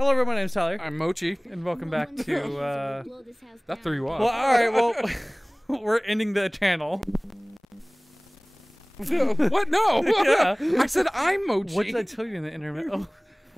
Hello, everyone. My name's Tyler, I'm Mochi. and welcome back to. Uh... That threw you off. Well, all right. Well, we're ending the channel. what? No. Yeah. I said I'm Mochi. What did I tell you in the internet? Oh,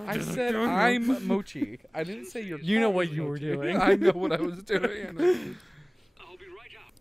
I said I'm Mochi. I didn't say you're. you know what you were doing. I know what I was doing.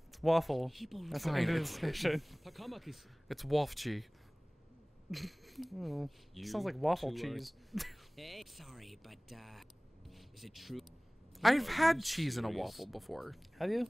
It's waffle. That's the Fine, end of it's- station. It's Wolfchi. Oh, sounds like waffle two are- cheese. Hey, sorry, but uh, is it true? I've had cheese in a waffle before. Have you?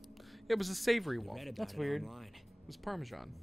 It was a savory waffle. Read It about That's weird. Online. was Parmesan.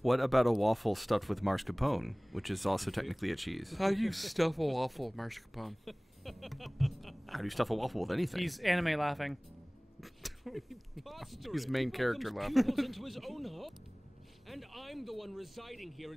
What about a waffle stuffed with mascarpone, which is also technically a cheese? How do you stuff a waffle with mascarpone? How do you stuff a waffle with anything? He's anime laughing. His main character welcomes laughing. pupils into his own home, and I'm the one residing here.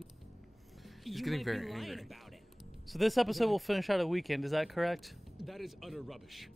He's you getting very angry. about it. So this episode will finish out a weekend. Is that correct? that is utter rubbish.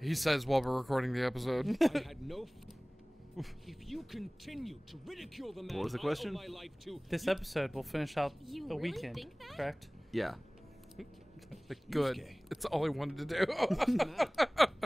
He says while we're recording the episode. I had no. F- if you continue to ridicule the man was the I question? owe my life to, This you- episode will finish out You a really weekend. think that? Correct. yeah. Like, good. Yusuke. It's all I wanted to do. What's?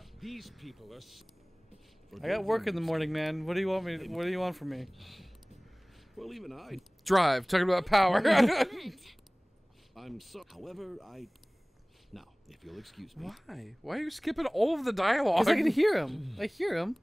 These people are. s- I got work in the morning, man. What do you want me? What do you want from me? Well, even I, Drive. Talking about power. I'm so. However, I. Now, if you'll excuse me. Why? Why are you skipping all of the dialogue? Because I can hear him. I hear him.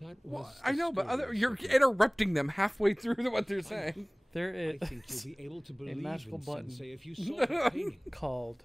That Well, I know, but other, you're interrupting them halfway through what they're saying. There is. I think you'll be able to believe magical button. Sensei if you saw the painting. called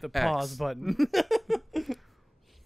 the X. pause button.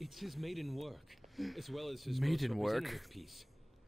It's his maiden work, as well as his Maiden most work? piece.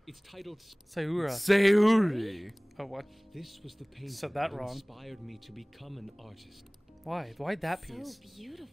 It's titled. S- Sayura. Sayuri. Oh, what? This was the painting Said that wrong. inspired me to become an artist. Why? Why that piece? So beautiful.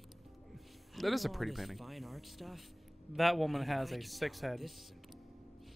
That is a pretty painting. Fine art stuff. That woman has a six head.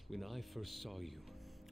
When I first saw you,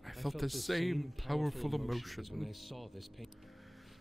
I felt the same powerful emotion. as when I saw this painting.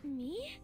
Me?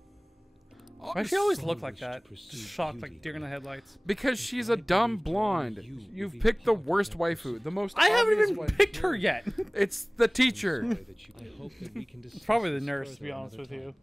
Why does she always strong look like that? Just shocked like deer in the headlights. Because she's a dumb blonde. You've picked the worst waifu. The most I haven't even waifu. picked her yet. It's the teacher. I hope that we can it's probably the nurse, to be honest with you.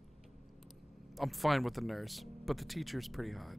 I'm fine with the nurse, but the teacher's pretty hot.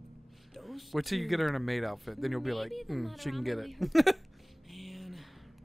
Those Wait till you get her in a maid outfit, then you'll be like, mm, she can get it. Man.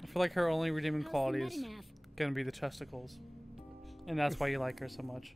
I feel like her only redeeming quality is gonna be the testicles, and that's why you like her so much.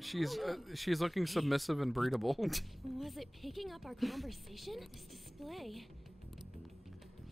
She's uh, she's looking submissive and breedable. Was it picking up our conversation? This display.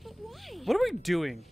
But why? What are we doing?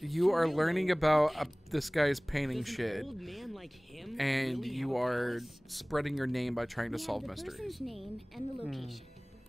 You are learning about uh, this guy's painting an shit, old man like him and really you are palace? spreading your name by trying to We solve mysteries. person's name and the location.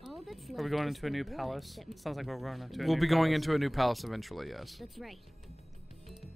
All that's Hmm. Are we going into a new palace? Sounds like we're going into. A We'll new be going palace. into a new palace eventually, yes. That's right.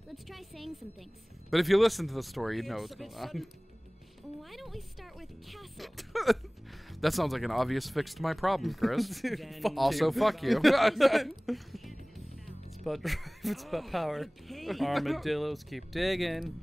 Let's try saying some things. But if you listen to the story, you'd know It's what's going on. Sudden. Why don't we start with castle? that sounds like an obvious fix to my problem, Chris. Then also, what fuck you. It's about drive. It's about oh, power. Armadillos keep digging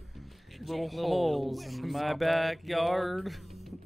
Little little holes in my backyard.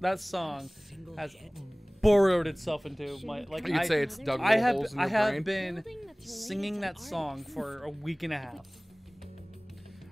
That song has hit. burrowed itself into my like. You'd I, say it's dug I little have holes in I your have brain. been Building that's related singing that song for a week and a half.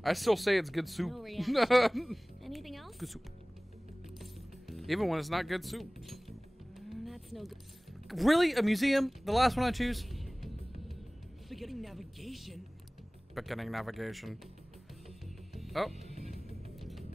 I still say it's good soup. No. Anything else? good soup. Even when it's not good soup. Mm, That's no good. Really, a museum? The last one I choose? Beginning navigation. Beginning navigation. Oh,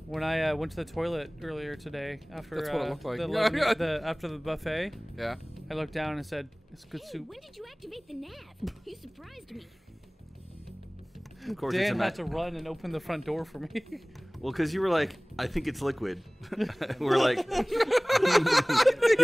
When I uh, went to the toilet earlier today after That's what it uh, looked like. the, Yeah, yeah. the after the buffet, yeah. I looked down and said, "It's good Hey, soup." when did you activate the nav? You surprised me. Of course, it's a Dan had to run and open the front door for me. Well, because you were like, I think it's liquid. we're like, yeah,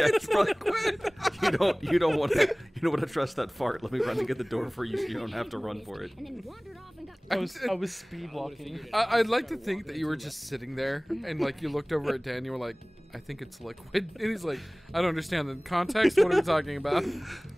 it's probably liquid. you don't, you don't want to, you don't want to trust that fart. Let me run and get the door for you, so you don't have to run for it. And then wandered off and got. I was I was speed walking. I- I'd like to think that you were just sitting there and like you looked over at Dan. and You were like, "I think it's liquid," and he's like, "I don't understand the context. What are we talking about?"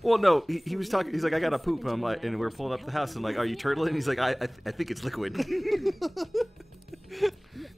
Well, no, he, he was talking. He's like, I got to poop. And I'm like, and we're pulling up the house. I'm like, Are you turtling? And he's like, I, I, th- I think it's liquid.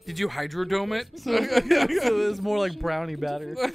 Did you hydrodome it? so it was more like brownie batter.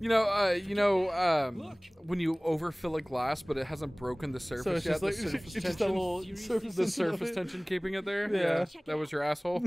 You know, uh, you know, um, when you overfill a glass, but it hasn't broken the surface So it's yet. just like the surface it's just tension, little surface the surface tension keeping it there. Yeah. that was your asshole.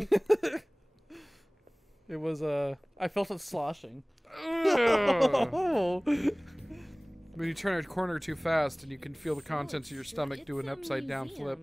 It was uh, I felt it sloshing. Oh, when you turn a corner too fast and you can feel the contents of your stomach do an upside down flip.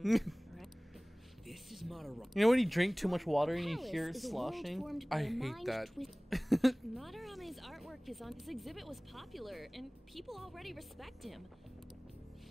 This is Madarame. you know when you drink too much water and you hear it is sloshing? I hate that. Madarame's artwork is on. This exhibit was popular, and people already respect him.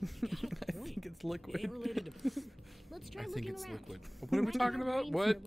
I think it's liquid. ain't related to. Let's try I think it's around. liquid. What are we talking about? What?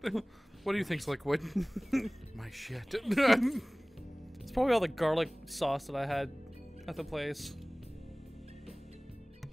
What do you think's liquid? My shit. It's probably all the garlic sauce that I had at the place.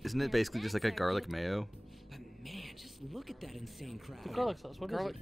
Isn't it basically just like a garlic mayo? But man, just look at that insane crowd. The Garlic sauce. What garlic.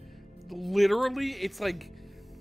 it? Literally, it's like.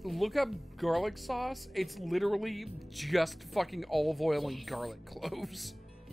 Look up garlic sauce. It's literally just fucking olive oil and garlic cloves.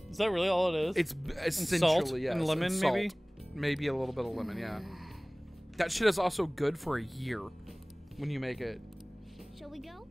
Is that really all it is? It's b- essentially salt yes, and lemon, salt. maybe? Maybe a little bit of lemon, yeah. That shit is also good for a year when you make it. Shall we go?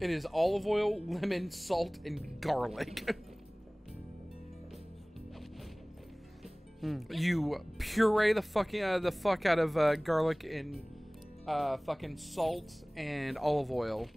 It is olive oil, lemon, salt, and garlic. You puree the fucking uh, the fuck out of uh, garlic and uh, fucking salt and olive oil,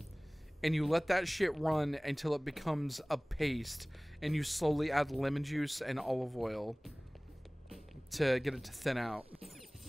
and you let that shit run until it becomes a paste, and you slowly add lemon juice and olive oil to get it to thin out.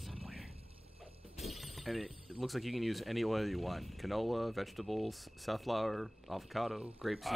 Somewhere. And it, it looks like you can use any oil you want: canola, vegetables, safflower, avocado, grapeseed.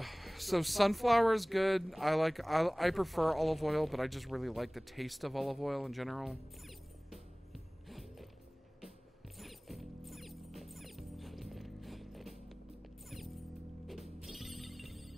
Uh, so sunflower is good. I like I, I prefer olive oil, but I just really like the taste of olive oil in general.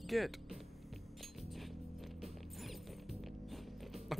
Get.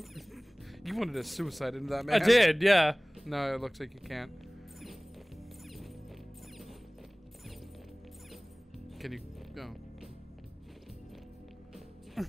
you wanted a suicide into that man. I did, yeah. No, it looks like you can't. Can you go?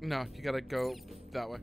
no, you gotta go that way.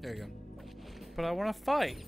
There you go. But I want to fight.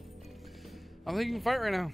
I don't think you can fight right now.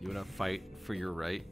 you want to fight for your right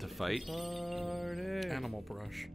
to fight? Party. Animal brush.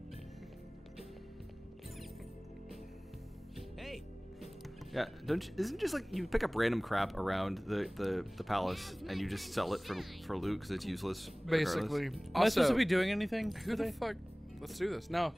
Yeah, don't you, isn't just like you pick up random crap around the, the, the palace and you just sell it for for loot because it's useless. regardless? Basically. Am I supposed Also, to be doing anything who the today? fuck? Let's do this. No,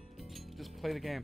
just play the game.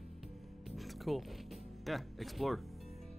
It's cool. Yeah, explore.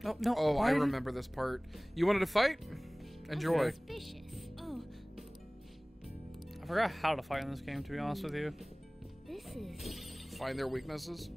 Oh no. Oh, why I did- remember this part. You wanted to fight? Enjoy. Suspicious. Oh, I forgot how to fight in this game. To be honest with you. this is. Find their weaknesses.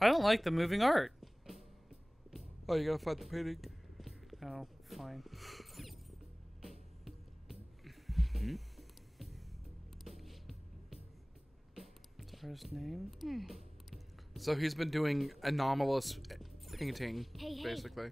I don't like the moving art. Oh, you gotta fight the painting. Oh, fine. Hmm. What's the artist's name? Hmm. So he's been doing anomalous painting, Hey, hey. basically.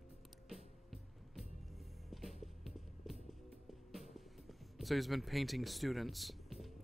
So he's been painting students.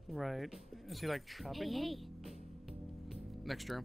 Right. Is he like hey, trapping hey. them? Next room.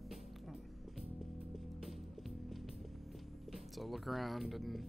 So look around and.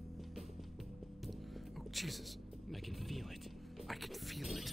Oh Jesus! I can feel it. I can feel it.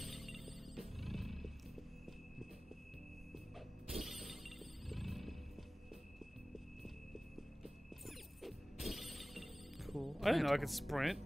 Cool. I didn't know I could sprint.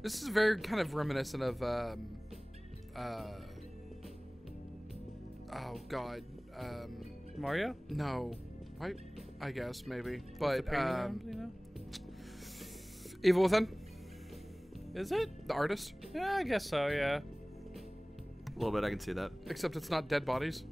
This is very kind of reminiscent of. Um, uh, oh God. Um, Mario? no. I, I guess maybe, but painting um, round, you know? Evil Within, Is it? the artist. Yeah, I guess so. Yeah. A little bit, I can see that. Except it's not dead bodies.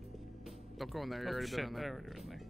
Don't go in there. You oh, already shit, been in I there. already been there.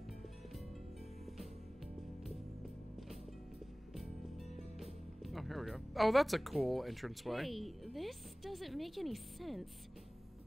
Oh, here we go. Oh, that's a cool entranceway. Hey, this doesn't make any sense.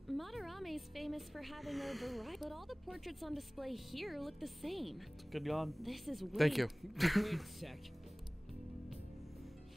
Madarame is famous for having a variety, but all the portraits on display here look the same. It's a good yawn. This is weird. Thank you. Wait a sec.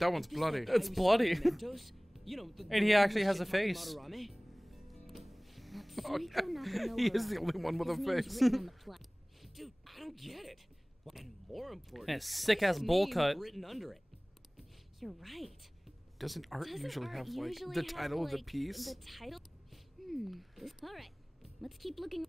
That one's bloody. It's bloody. you know, the, And he actually has a face. Madarame. Oh, yeah. He is the only one with a face. written on the pla- Dude, I don't get it. And more important, And a sick-ass what's bowl cut. written under it. You're right. Doesn't art Doesn't usually art have like usually the have, title of the like, piece? The title. Hmm. All right. Let's keep looking.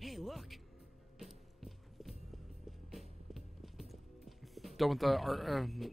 Hey, look. Done with the art. Um,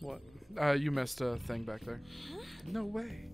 What? uh, you missed a thing back there. No way.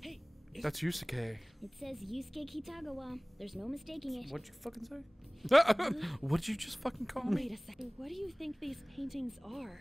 Hey, That's Yusuke. It says Yusuke Kitagawa. There's no mistaking it. What'd you fucking say? what did you just fucking call me? Wait a second. What do you think these paintings are?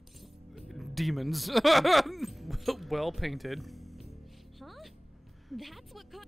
Demons. well painted. Huh? That's what caught.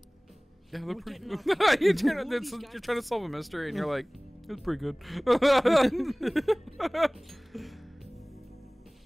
Yeah, they're We're pretty. getting off- you trying to, Who are that's, these guys? you're trying to solve a mystery, and you're like, it's pretty good.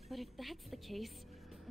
But if that's the case,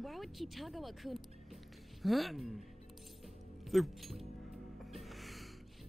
why would Kitagawa-kun? They're-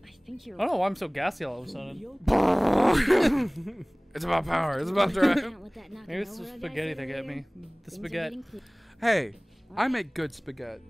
I think you're. I don't know why I'm so gassy all of a sudden. It's about power. It's about You drive. can't let that knock Maybe it's the over, I guess, spaghetti that over get me. The Things spaghetti. getting cle- Hey, I make good spaghetti.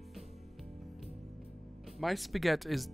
My spaghetti is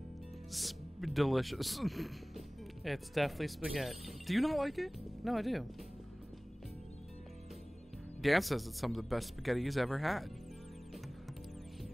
sp- delicious. It's definitely spaghetti. Do you not like it? No, I do. Dan says it's some of the best spaghetti he's ever had.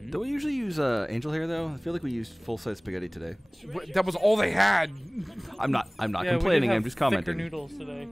Don't we usually use uh, angel hair though? I feel like we used full size spaghetti today. Wh- That was all they had. I'm not. I'm not yeah, complaining. I'm have just thicker commenting. noodles today.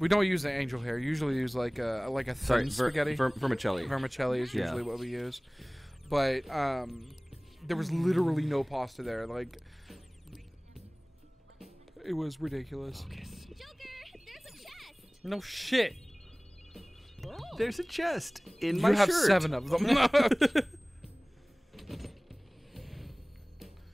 We don't use the angel hair. Usually use like a like a thin Sorry, ver- spaghetti. ver- vermicelli. Vermicelli is Yeah. usually what we use. But um, there was literally no pasta there. Like it was ridiculous. Joker, there's a chest. No shit. Oh. There's a chest in You my have seven of them.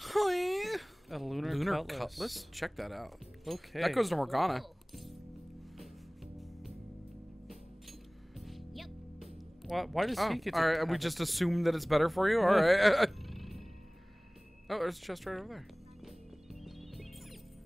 Hi. A lunar, Lunar cutlass. cutlass. Check that out. Okay. That goes to Morgana. Yep. Why, why does Oh, he get? all to We it? just assume that it's better for you. All right. Oh, there's a chest right over there.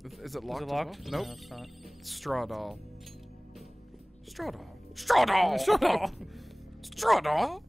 Is- Is it locked? Is it locked? well? Nope. No, it's not. Straw doll. Straw doll. Straw doll. Straw doll. Straw doll.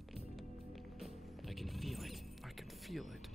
I can feel it. I can feel it.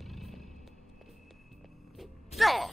Yeah.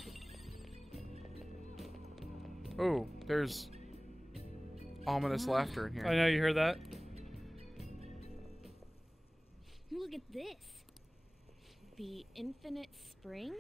Oh, there's ominous ah. laughter in here. I know you heard that. Look at this. The infinite spring.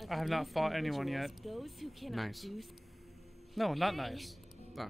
A I have not fought anyone yet. Those who Nice. do No, not nice. Oh,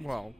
well,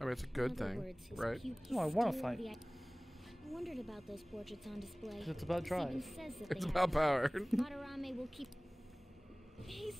I mean it's a good thing, words, right? pu- No, I wanna fight. i- I wondered about those portraits on display. It's about This drive. It's about power. Will keep. He's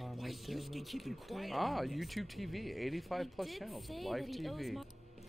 Um, Why is Yusuke keeping quiet? ah. YouTube TV, 85 plus channels, live that he owes TV. Ma-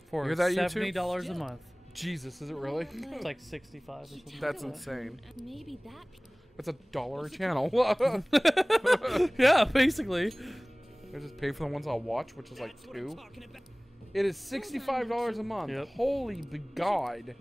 for hear that, YouTube? seventy dollars a month. Jesus, is it really? It's like sixty-five or something. That's insane. Maybe that. pe- That's a dollar a channel. yeah, basically. I just pay for the ones I'll watch, which is like That's what I'm two. It is sixty-five dollars a month. Yep. Holy be God!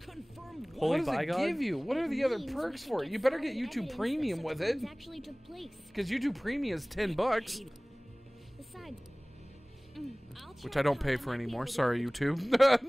Confirm what? Holy what does it God. give you? What are the other perks for it? You better get YouTube Premium with it, something Actually took place. because YouTube Premium is ten bucks, which I don't pay for anymore. Sorry, YouTube.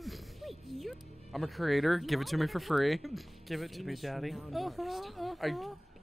Wait, you're I'm a creator. Give it to me for free. Give it to me, Famous daddy. renowned artist. I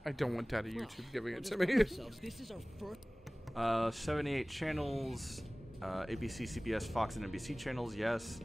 I don't want Daddy YouTube giving it to me. This is our first. Uh, 78 channels, uh, ABC, CBS, Fox, and NBC channels, yes.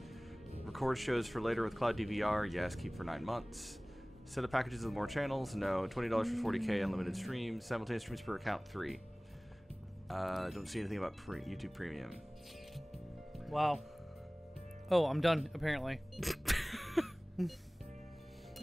Record shows for later with Cloud DVR, yes. Keep for nine months. Set of packages with more channels, no. $20 for 40k unlimited streams. Simultaneous streams per account, three. Uh, don't see anything about pre- YouTube Premium. Wow. Oh, I'm done. Apparently.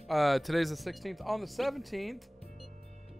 Uh, today's the 16th. On the 17th,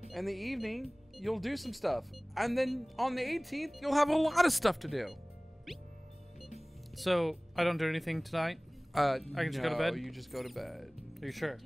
in the evening, you'll do some stuff, and then on the 18th, you'll have a lot of stuff to do. So I don't do anything tonight. Uh, I can just go to no, bed? You just go to bed. Are you sure?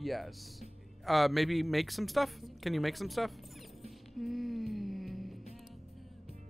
Yes. Uh, maybe make some stuff. Can you make some stuff? Hmm.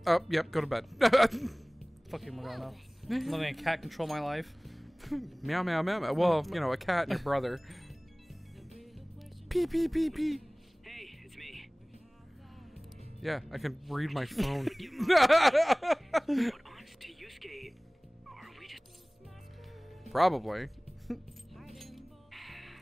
Oh, yep. Go to bed. Fucking Morgana. I'm letting a cat control my life. meow, meow, meow, meow. Well, you know, a cat and your brother. Pee, pee, pee, pee. Hey, it's me. Yeah, I can read my phone. But honest to Yusuke, are we just... Probably.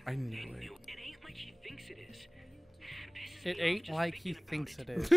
I knew It, it. it ain't like he thinks it is.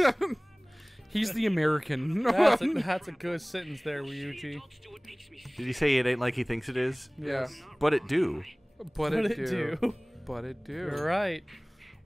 He's the American. That's a, that's a good sentence there, Shitty Ryuji. adults do what makes me Did he say it ain't like he thinks it is? yeah. But it do. But, What it, it do. do? But it do. You're right.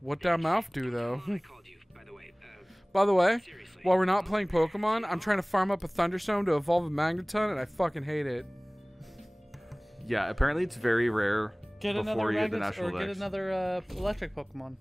What that mouth do though? I called you, by the way. Uh, By the way, while we're not playing Pokemon, I'm trying to farm up a Thunderstone to evolve a Magneton, and I fucking hate it. Yeah, apparently it's very rare Get before another you hit the national or get dex. another uh, electric Pokemon.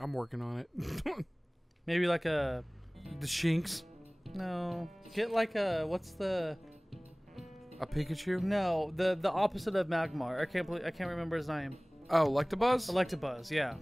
I'm working on it. Maybe like a the Shinx, no. Get like a what's the a Pikachu. no the the opposite of Magmar. I can't believe, I can't remember his name. Oh, Electabuzz. Electabuzz. Yeah.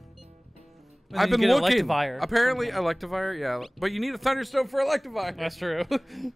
And I've been looking. Electivire. Apparently, Electivire. Yeah, but you need a Thunderstone for Electivire. That's true.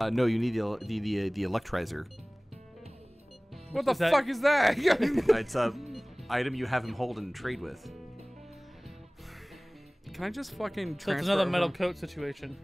Uh, no, you need the the the, the Electirizer. What the Is that- fuck is that? Uh, it's a item you have him hold and trade with. Can I just fucking so transfer? it's another over? metal coat situation.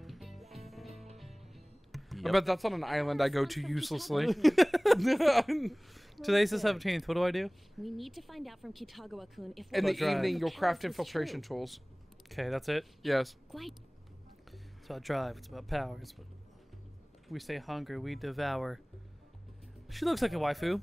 I bet that's on an island I go to uselessly. Today's the 17th. What do I do? We need to find out from Kitagawa-kun if In the drive. evening, you'll the craft infiltration true. tools. Okay, that's it. Yes. Quite It's about drive. It's about power. It's about we stay hungry. We devour. She looks like a waifu.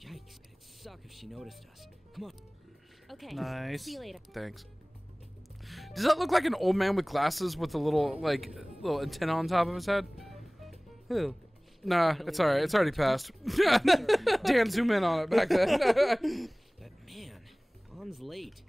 Yikes! It'd suck if she noticed us. Come on. Okay. Nice. See you later. Thanks. Does that look like an old man with glasses with a little like little antenna on top of his head? Who? Nah, it's all right. It's already passed. Dan, zoom in on it back then. But man, On's late.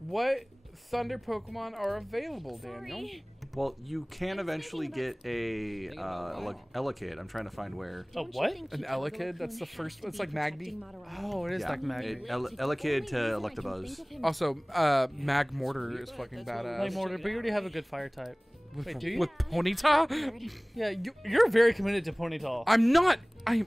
what Thunder Pokemon are available, Daniel? Sorry. Well, you can eventually get a Thinking uh, Elekid. I'm trying to find where. A what? An Kitagawa-kun Elekid? That's the first- to it's like Magby. Oh, it is Yeah, like Magnet. it- Ele- It's the Elekid to reason I can Electabuzz. think of him. Also, uh, Magmortar is fucking That's what badass. Like Mortar, but you already have a good fire type. With, Wait, do you? with Ponyta? Yeah, you, you're very committed to Ponyta. I'm not. I'm.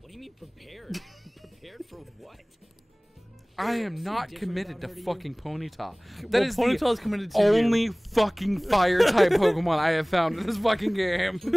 What do you mean prepared? prepared for what? I am not committed to about her to you? fucking Ponyta. That well, is Ponyta the is committed to you. only fucking fire type Pokemon I have found in this fucking game.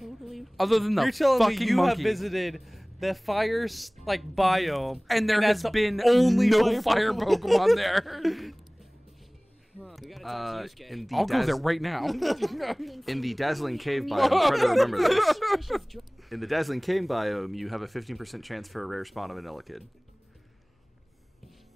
Totally. Other than the You're telling fucking me you monkey. have visited the fire like biome, and there and has the been only no fire fire Pokemon. Pokemon there. We gotta talk Uh, in the I'll go there right now. in the Dazzling Cave biome. Try to remember this. Suspicious dr- In the Dazzling Cave biome, you have a 15% chance for a rare spawn of an Elekid.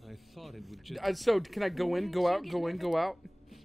I thought it would just. Uh, so can I go in, go out, go in, go out?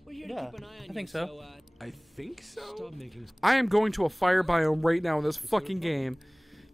We're here Yeah, keep an eye on I think so. so uh, I think so. Stop making. I am going to a fire biome right now in this fucking game.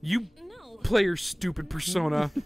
You No. play your stupid persona.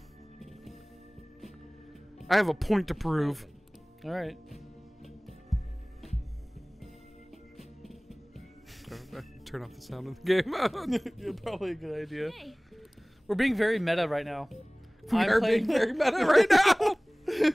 I have a point to prove. All right. Turn off the sound of the game. You're probably a good idea. Hey, We're being very meta right now. we I'm are playing being very meta right now.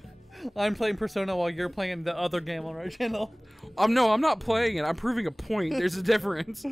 I'm playing Persona while you're playing the other game on our channel. Um, no, I'm not playing it. I'm proving a point. There's a difference.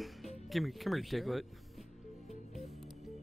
Give me, come here, Diglett.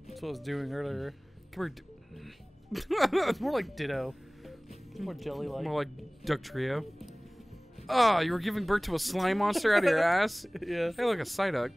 That's what I was doing earlier. Come here. It's more like Ditto. More jelly like. More like Dugtrio. Oh, you were giving birth to a slime monster out of your ass? yeah. Hey, look, a Psyduck.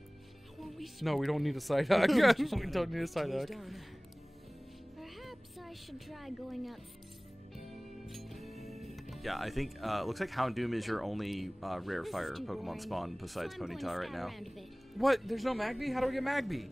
How are we No, we don't need a Psyduck. we don't need a side he's hook. done. Perhaps I should try going out. Yeah, I think uh, looks like Houndoom is your only uh, rare fire Pokemon boring, spawn besides so I'm going to Ponyta right now. around a bit. what? There's no Magby? How do I get Magby?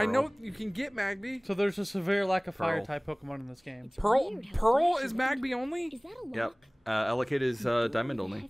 I know you can get Magby. So there's a severe lack of fire type Pokemon in this game. It's Pearl, Pearl is Magby only? Is that a lock? Yep. Uh, Elekid is uh, Diamond only.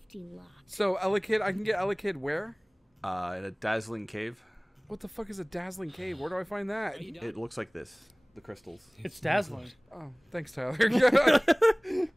So Elekid, I can get Elekid where? Uh, in a Dazzling Cave. What the fuck is a dazzling cave? Where do I find that? Are you done? It looks like this. The crystals. It's dazzling. Oh, thanks, Tyler.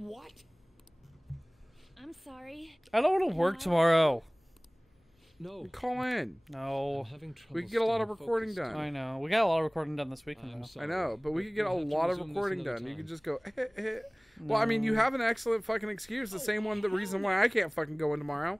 What? I'm sorry. I don't want to work tomorrow. No. Call in. I'm No. having trouble. We could get a lot of recording focused. done. I know. We got a lot of recording done this weekend I'm sorry. I know, but we could get a We'll lot of recording another done. You time. could just go. "Eh, eh." Well, I mean, you have an excellent fucking excuse. The same one. The reason why I can't fucking go in tomorrow.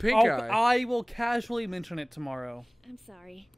Pink I'll- eye. I will casually mention it tomorrow. I'm sorry.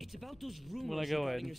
It's about those rumors. When I go in.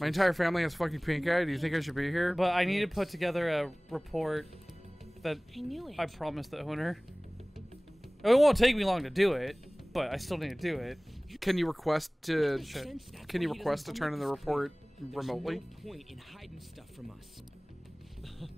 My entire family has fucking pink eye. Do you think I should be here? But I need to put together a report that I knew it. I promised the owner. It won't take me long to do it, but I still need to do it. Can you request to? Makes sense. That's Can you request to turn in the with stuff. report There's remotely? No point in hiding stuff from us.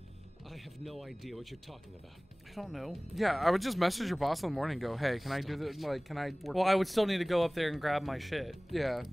I have no idea what you're talking about. Don't know. Yeah, I would just message your boss in the morning and go, hey, can I do the like, can I work? Well, I would still need to go up there and grab my shit. yeah.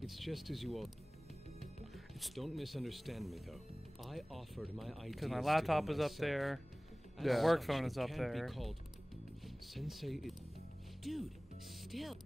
It's just as you all. It's Don't misunderstand me, though. I offered my ideas. Because my laptop is up there. Yeah. My work phone is up can't be there. called- Sensei is Dude, still.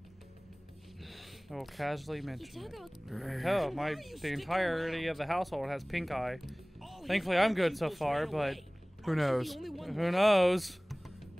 I will casually mention it. Hell, my the entirety around? of the household has pink eye. All Thankfully, I'm good so far, but away. Who knows? the only one Who knows?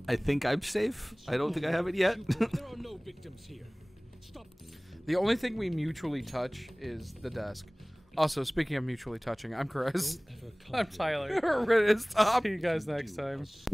I think I'm safe. I don't think I have it yet. there are no victims here. Stop. The only thing we mutually touch is the desk. Also, speaking of mutually touching, I'm Chris. Don't ever come I'm. Tyler. We're ready to stop. See you guys next time. us